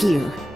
here.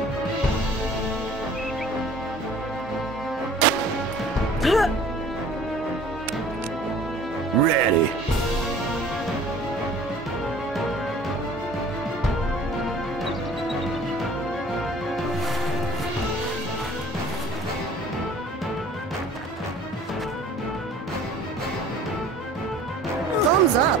Thumbs up.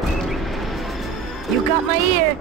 You got my ear.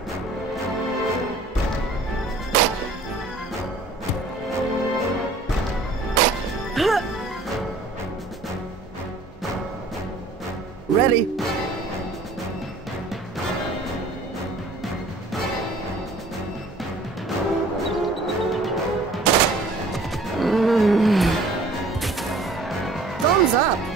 Ready. Thumbs up.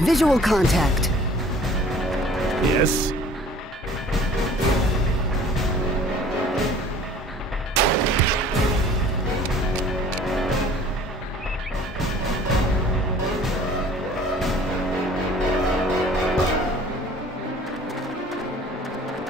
Visual contact. Yes.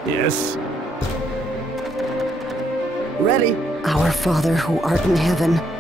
Yes. Ready. Our Father who art in heaven.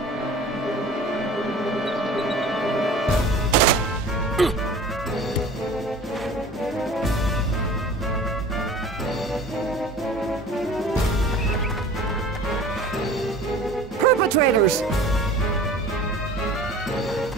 Perpetrators!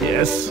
Yes.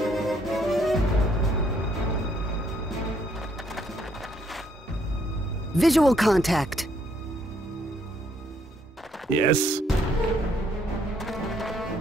Visual contact. Yes.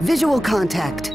Visual contact.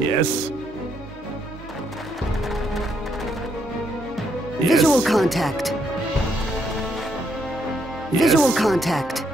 Yes. Visual Yes. contact. Visual Yes. contact.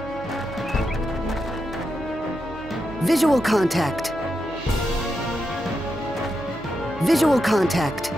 Visual contact. Visual contact.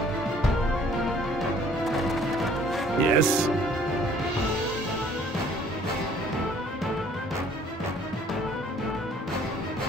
Yes.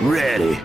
Ready.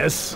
Yes.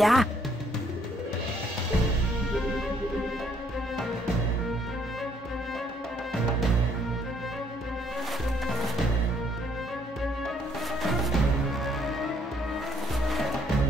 Ja.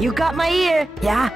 You got my ear. yeah?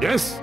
Yes.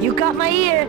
You got my ear.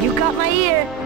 You got my ear.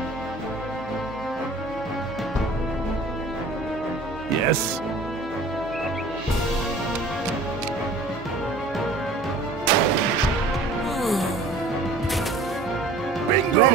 Yes. Bingo!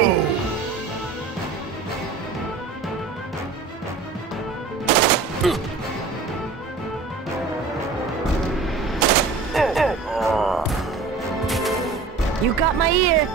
You got my ear.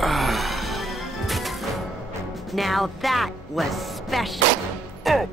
Ah. Now that was special. Oh.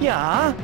Yeah?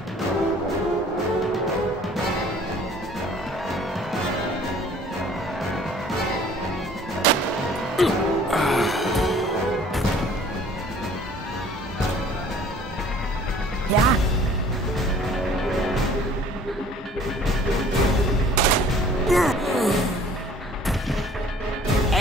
yeah?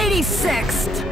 86th!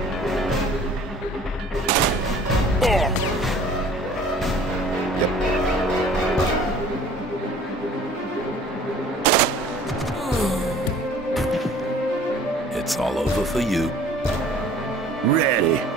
It's all over for you. Ready.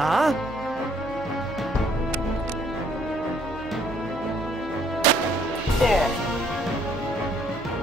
Ja.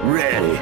Ready.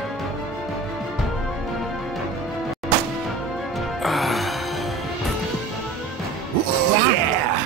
Yeah.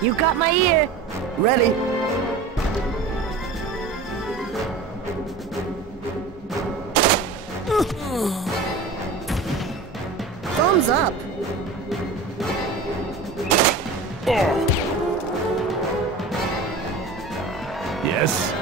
You got my ear. Ready. Thumbs up. Yes.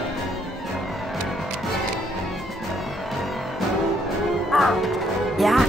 Ja.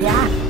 Ja.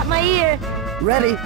Got my ear. Ready.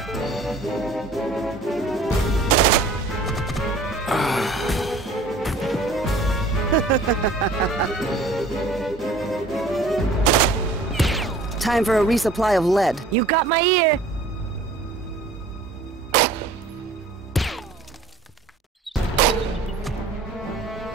Time for a resupply of lead. You got my ear.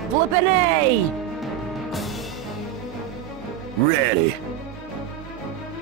Flippin' A. Ready.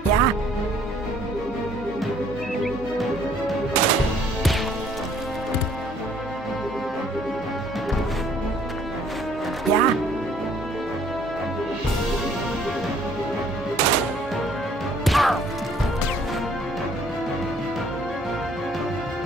Ja.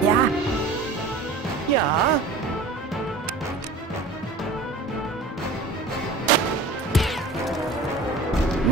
Yeah. Yeah.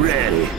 Ready.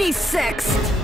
86th.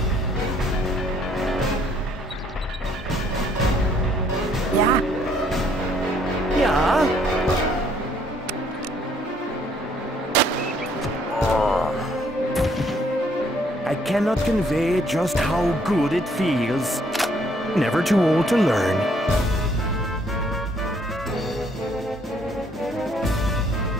Yeah. Yeah. I cannot convey just how good it feels. Never too old to learn.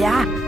Ja.